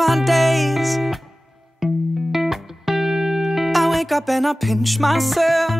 are days I wake up and I pinch myself.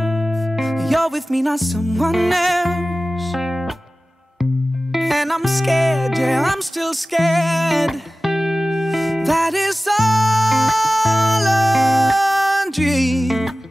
You're with me, not someone else. And I'm scared, yeah, I'm still scared. That is all a dream.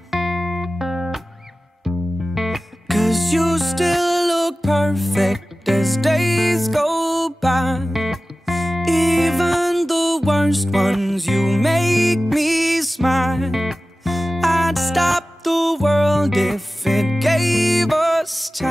Cause you still look perfect as days go by. You make me smile. I'd stop the world if it gave us time.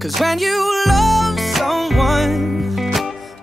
Cause when you love someone,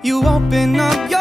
you open up your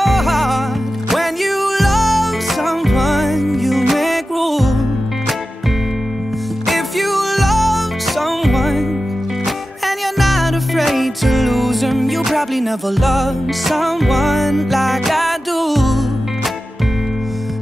probably never loved someone like I do.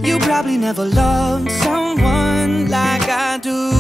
You probably never loved someone like I do.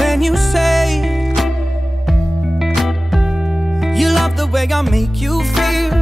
When you say you love the way I make you feel,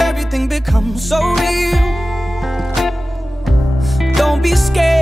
everything becomes so real. Don't be scared,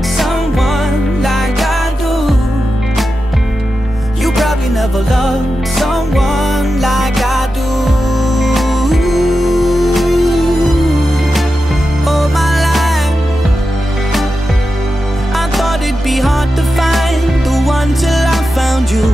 be hard to find the one till I found you.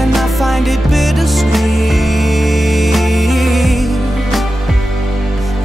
And I find it bittersweet.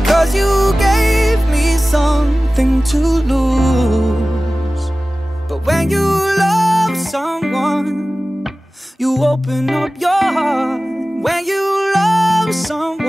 Cause you gave me something to lose. But when you love someone, you open up your heart. When you love someone,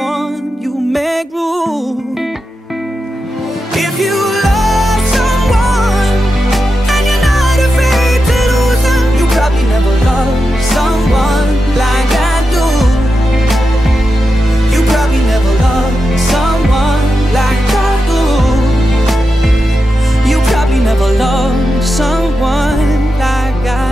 someone.